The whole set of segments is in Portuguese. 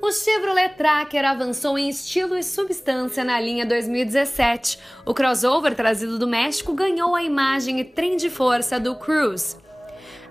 O Chevrolet Tracker avançou em estilo e substância na linha 2017. O crossover trazido do México ganhou a imagem e trem de força do Cruise.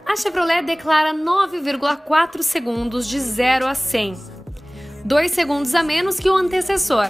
A Chevrolet declara 9,4 segundos de 0 a 100, 2 segundos a menos que o antecessor.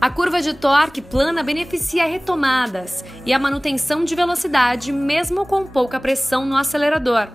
A curva de torque plana beneficia retomadas e a manutenção de velocidade, mesmo com pouca pressão no acelerador.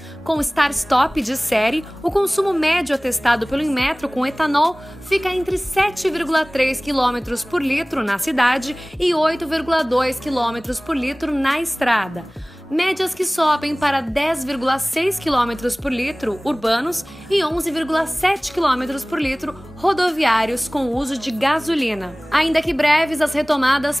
Com start-stop de série, o consumo médio atestado pelo Inmetro com etanol fica entre 7,3 km por litro na cidade e 8,2 km por litro na estrada. Médias que sobem para 10,6 km por litro urbanos e 11,7 km por litro rodoviários com uso de gasolina. Ainda que breves, as retomadas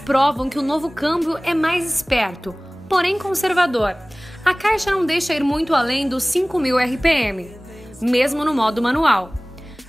provam que o novo câmbio é mais esperto, porém conservador a caixa não deixa ir muito além dos 5.000 RPM, mesmo no modo manual,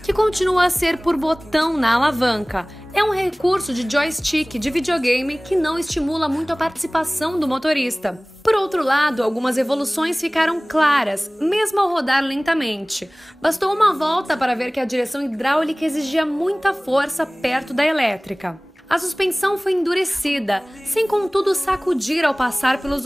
que continua a ser por botão na alavanca. É um recurso de joystick de videogame que não estimula muito a participação do motorista. Por outro lado, algumas evoluções ficaram claras, mesmo ao rodar lentamente. Bastou uma volta para ver que a direção hidráulica exigia muita força perto da elétrica. A suspensão foi endurecida, sem contudo sacudir ao passar pelos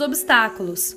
obstáculos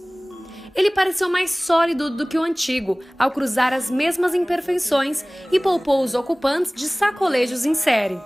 ele pareceu mais sólido do que o antigo, ao cruzar as mesmas imperfeições e poupou os ocupantes de sacolejos em série.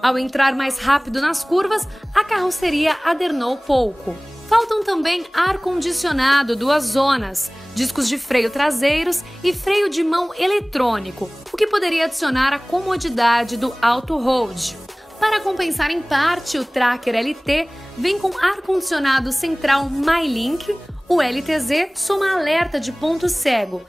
Ao entrar mais rápido nas curvas, a carroceria adernou pouco. Faltam também ar-condicionado, duas zonas, discos de freio traseiros e freio de mão eletrônico, o que poderia adicionar a comodidade do auto-hold. Para compensar em parte, o Tracker LT vem com ar-condicionado central MyLink, o LTZ soma alerta de ponto cego,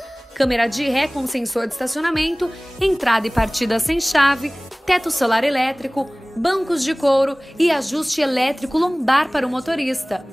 câmera de ré com sensor de estacionamento, entrada e partida sem chave, teto solar elétrico, bancos de couro e ajuste elétrico lombar para o motorista.